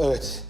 Evet.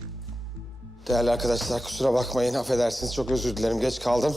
Değerli arkadaşlar kusura bakmayın affedersiniz çok özür dilerim geç kaldım.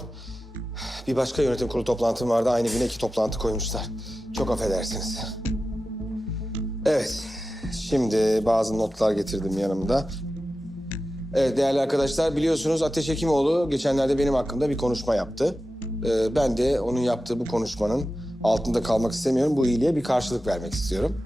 Bir başka yönetim kurulu toplantım vardı aynı güne iki toplantı koymuşlar. Çok affedersiniz. Evet şimdi bazı notlar getirdim yanımda. Evet değerli arkadaşlar biliyorsunuz Ateş Hekimoğlu geçenlerde benim hakkımda bir konuşma yaptı. Ee, ben de onun yaptığı bu konuşmanın altında kalmak istemiyorum. Bu iyiliğe bir karşılık vermek istiyorum.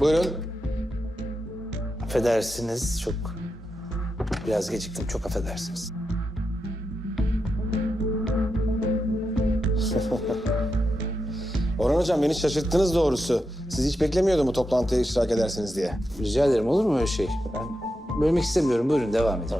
Buyurun. Affedersiniz çok biraz geciktim çok affedersiniz. Orhan Hocam beni şaşırttınız doğrusu. Siz hiç beklemiyordum bu toplantıya iştirak edersiniz diye. Rica ederim olur mu öyle şey? Ben bölmek istemiyorum. Buyurun devam edin.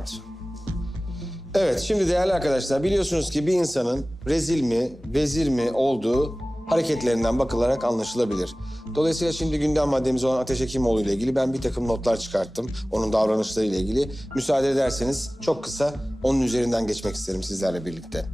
Evet şimdi değerli arkadaşlar biliyorsunuz ki bir insanın rezil mi, vezir mi olduğu hareketlerinden bakılarak anlaşılabilir. Dolayısıyla şimdi gündem maddemiz olan Ateş Hekimoğlu ile ilgili ben bir takım notlar çıkarttım. Onun davranışları ile ilgili. Müsaade ederseniz çok kısa onun üzerinden geçmek isterim sizlerle birlikte.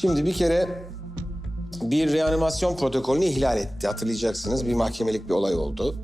Şimdi bir kere bir reanimasyon protokolünü ihlal etti. Hatırlayacaksınız bir mahkemelik bir olay oldu.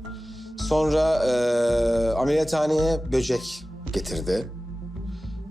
Sonra eee ameliyathaneye böcek getirdi.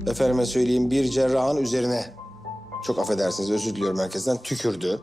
Efendime söyleyeyim bir cerrahın üzerine çok affedersiniz özür diliyorum herkesten tükürdü.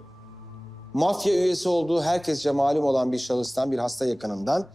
Mafya üyesi olduğu herkesçe malum olan bir şahıstan bir hasta yakınından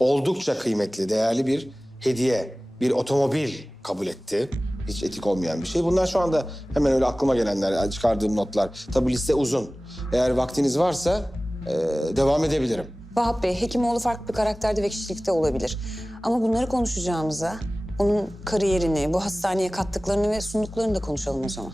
oldukça kıymetli, değerli bir hediye, bir otomobil kabul etti. Hiç etik olmayan bir şey. Bunlar şu anda hemen öyle aklıma gelenler, çıkardığım notlar. Tabii liste uzun. Eğer vaktiniz varsa eee, devam edebilirim. Vahap Bey, Hekimoğlu farklı bir karakterde ve kişilikte olabilir. Ama bunları konuşacağımıza onun kariyerini, bu hastaneye kattıklarını ve sunduklarını da konuşalım o zaman.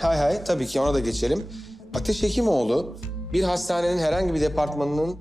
Hay hay tabii ki ona da geçelim. Ateş Hekimoğlu bir hastanenin herhangi bir departmanının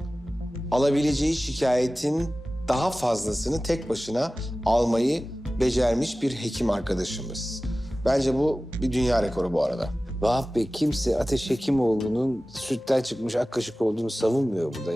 alabileceği şikayetin daha fazlasını tek başına almayı becermiş bir hekim arkadaşımız. Bence bu bir dünya rekoru bu arada. Vahap Bey kimse Ateş Hekimoğlu'nun sütten çıkmış ak kaşık olduğunu savunmuyor burada.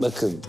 Bakın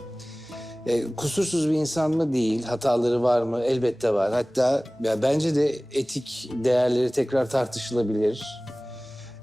e, kusursuz bir insan mı değil, hataları var mı? Elbette var. Hatta ya bence de etik değerleri tekrar tartışılabilir.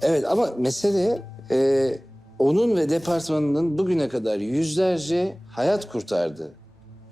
Evet ama mesele e, onun ve departmanının bugüne kadar yüzlerce hayat kurtardı.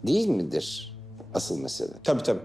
Değil midir asıl mesele? Tabii tabii.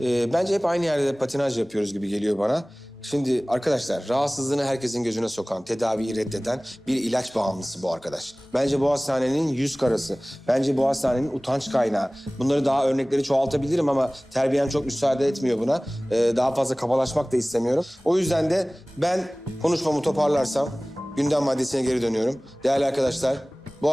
Ee, bence hep aynı yerde patinaj yapıyoruz gibi geliyor bana. Şimdi arkadaşlar rahatsızlığını herkesin gözüne sokan, tedaviyi reddeden bir ilaç bağımlısı bu arkadaş. Bence bu hastanenin yüz karası. Bence bu hastanenin utanç kaynağı. Bunları daha örnekleri çoğaltabilirim ama terbiyem çok müsaade etmiyor buna. Ee, daha fazla kabalaşmak da istemiyorum. O yüzden de ben konuşmamı toparlarsam gündem maddesine geri dönüyorum. Değerli arkadaşlar bu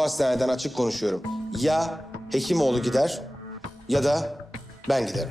hastaneden açık konuşuyorum. Ya Hekimoğlu gider ya da ben giderim.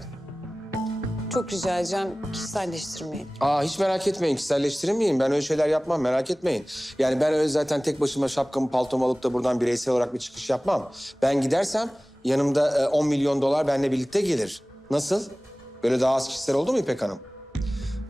Çok rica edeceğim kişiselleştirmeyin. Aa hiç merak etmeyin kişiselleştirmeyin. Ben öyle şeyler yapmam merak etmeyin. Yani ben öyle zaten tek başıma şapkamı paltomu alıp da buradan bireysel olarak bir çıkış yapmam. Ben gidersem yanımda e, 10 milyon dolar benimle birlikte gelir. Nasıl? Böyle daha az kişisel oldu mu İpek Hanım?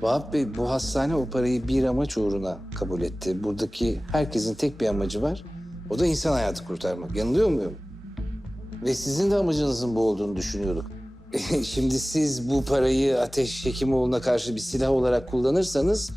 Vahap Bey bu hastane o parayı bir amaç uğruna kabul etti. Buradaki herkesin tek bir amacı var. O da insan hayatı kurtarmak. Yanılıyor muyum? Ve sizin de amacınızın bu olduğunu düşünüyorduk. Şimdi siz bu parayı Ateş Hekimoğlu'na karşı bir silah olarak kullanırsanız...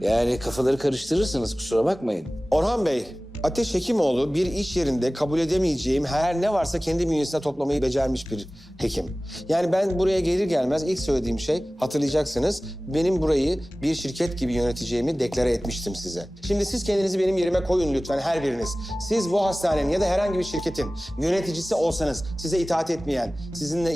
...yani kafaları karıştırırsınız kusura bakmayın. Orhan Bey, Ateş Hekimoğlu bir iş yerinde kabul edemeyeceğim her ne varsa kendi bünyesine toplamayı becermiş bir hekim. Yani ben buraya gelir gelmez ilk söylediğim şey hatırlayacaksınız. Benim burayı bir şirket gibi yöneteceğimi deklare etmiştim size. Şimdi siz kendinizi benim yerime koyun lütfen her biriniz. Siz bu hastanenin ya da herhangi bir şirketin yöneticisi olsanız size itaat etmeyen, sizinle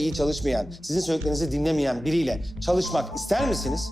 iyi çalışmayan, sizin söylediklerinizi dinlemeyen biriyle çalışmak ister misiniz?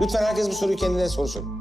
Lütfen herkes bu soruyu kendine sorsun.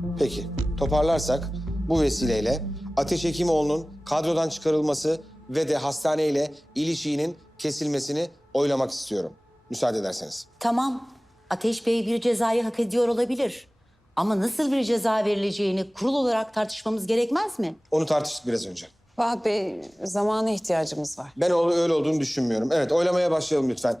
Peki, toparlarsak bu vesileyle Ateş Hekimoğlu'nun kadrodan çıkarılması ve de hastaneyle ilişiğinin kesilmesini oylamak istiyorum. Müsaade ederseniz. Tamam, Ateş Bey bir cezayı hak ediyor olabilir. Ama nasıl bir ceza verileceğini kurul olarak tartışmamız gerekmez mi? Onu tartıştık biraz önce. Vahap Bey, zamana ihtiyacımız var. Ben o- öyle olduğunu düşünmüyorum. Evet, oylamaya başlayalım lütfen.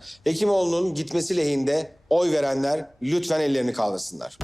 Hekimoğlu'nun gitmesi lehinde oy verenler lütfen ellerini kaldırsınlar.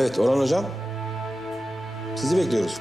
Evet Orhan Hocam. Sizi bekliyoruz.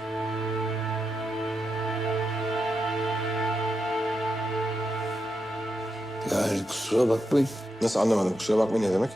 Yani kusura bakmayın. Nasıl anlamadım kusura bakmayın ne demek?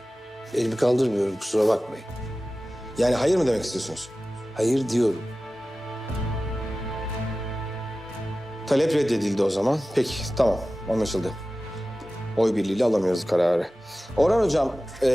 Elimi kaldırmıyorum kusura bakmayın. Yani hayır mı demek istiyorsunuz? Hayır diyorum. Talep reddedildi o zaman. Peki tamam anlaşıldı. Oy birliğiyle alamıyoruz kararı. Orhan Hocam ee,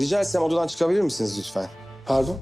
rica etsem odadan çıkabilir misiniz lütfen? Pardon?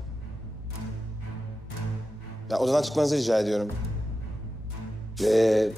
Ya odadan çıkmanızı rica ediyorum. Ee,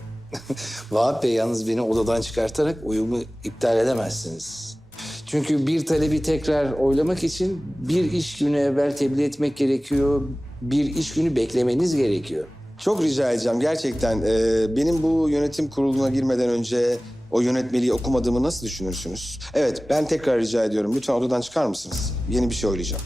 Vahap Bey yalnız beni odadan çıkartarak oyumu iptal edemezsiniz. Çünkü bir talebi tekrar oylamak için bir iş günü evvel tebliğ etmek gerekiyor. Bir iş günü beklemeniz gerekiyor. Çok rica edeceğim gerçekten. ee, benim bu yönetim kuruluna girmeden önce o yönetmeliği okumadığımı nasıl düşünürsünüz? Evet ben tekrar rica ediyorum. Lütfen odadan çıkar mısınız? Yeni bir şey oylayacağım.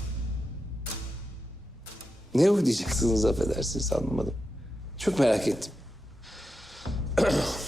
Ne oynayacaksınız affedersiniz anlamadım. Çok merak ettim.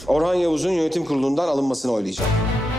Orhan Yavuz'un yönetim kurulundan alınmasını oylayacağım.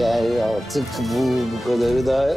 yani artık bu bu kadarı da...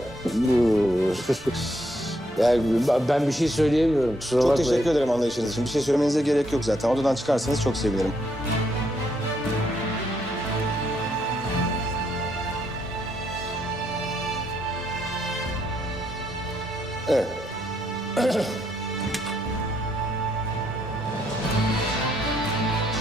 yani ben- ben bir şey söyleyemiyorum kusura Çok bakmayın. teşekkür ederim anlayışınız için. Bir şey söylemenize gerek yok zaten. Odadan çıkarsanız çok sevinirim.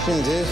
Şimdi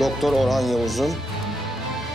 Doktor Orhan Yavuz'un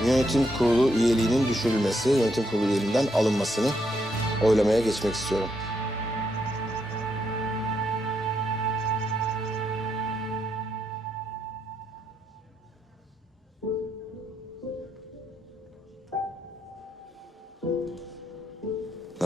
yönetim kurulu üyeliğinin düşürülmesi, yönetim kurulu üyeliğinden alınmasını oylamaya geçmek istiyorum.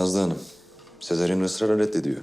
Nazlı Hanım, Sezaryen ısrarla reddediyor.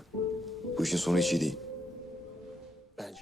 Bu işin sonu hiç iyi değil.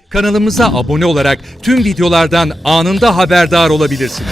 Kanalımıza abone olarak tüm videolardan anında haberdar olabilirsiniz.